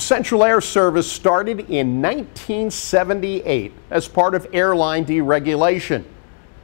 Essential Air Service started in 1978 as part of airline deregulation.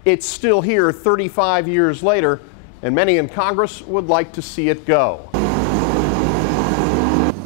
It's still here 35 years later, and many in Congress would like to see it go.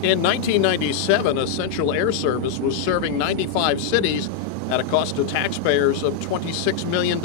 In 1997, Essential Air Service was serving 95 cities at a cost to taxpayers of $26 million.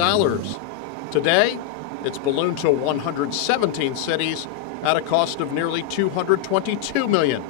Today, it's ballooned to 117 cities at a cost of nearly 222 million.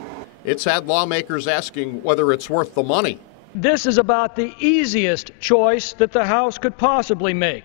It's had lawmakers asking whether it's worth the money. This is about the easiest choice that the House could possibly make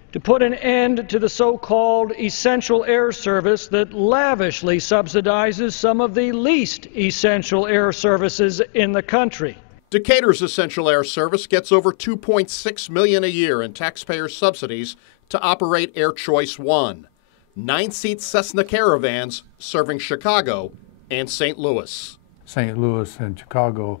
to put an end to the so-called essential air service that lavishly subsidizes some of the least essential air services in the country. Decatur's Essential Air Service gets over 2.6 million a year in taxpayer subsidies to operate Air Choice One, nine-seat Cessna Caravans serving Chicago and St. Louis. St. Louis and Chicago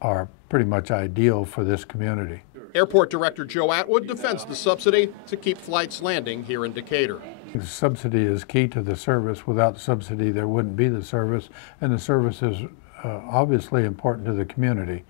are pretty much ideal for this community. Airport Director Joe Attwood defends the subsidy to keep flights landing here in Decatur. The subsidy is key to the service. Without the subsidy, there wouldn't be the service, and the service is uh, obviously important to the community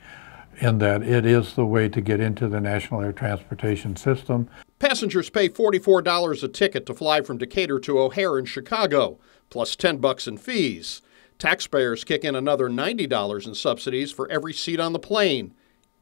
in that it is the way to get into the National Air Transportation System. Passengers pay $44 a ticket to fly from Decatur to O'Hare in Chicago, plus 10 bucks in fees. Taxpayers kick in another $90 in subsidies for every seat on the plane,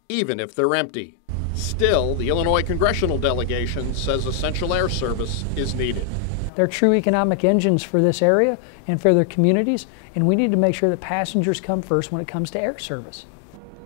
even if they're empty. Still, the Illinois congressional delegation says essential air service is needed. They're true economic engines for this area and for their communities, and we need to make sure that passengers come first when it comes to air service.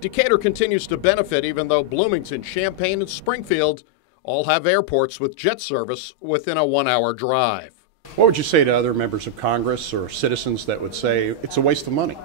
Decatur continues to benefit even though Bloomington, Champaign, and Springfield all have airports with jet service within a one hour drive. What would you say to other members of Congress or citizens that would say it's a waste of money?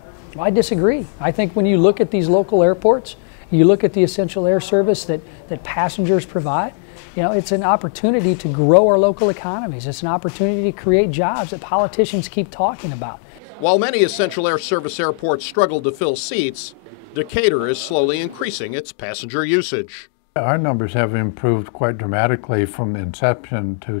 Well, I disagree. I think when you look at these local airports, you look at the essential air service that, that passengers provide, you know, it's an opportunity to grow our local economies. It's an opportunity to create jobs that politicians keep talking about. While many essential air service airports struggle to fill seats, Decatur is slowly increasing its passenger usage. Our numbers have improved quite dramatically from inception to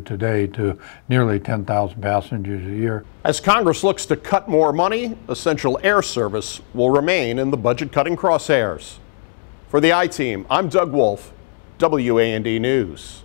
today to nearly 10,000 passengers a year. As Congress looks to cut more money, Essential Air Service will remain in the budget cutting crosshairs. For the I Team, I'm Doug Wolfe, WAND News.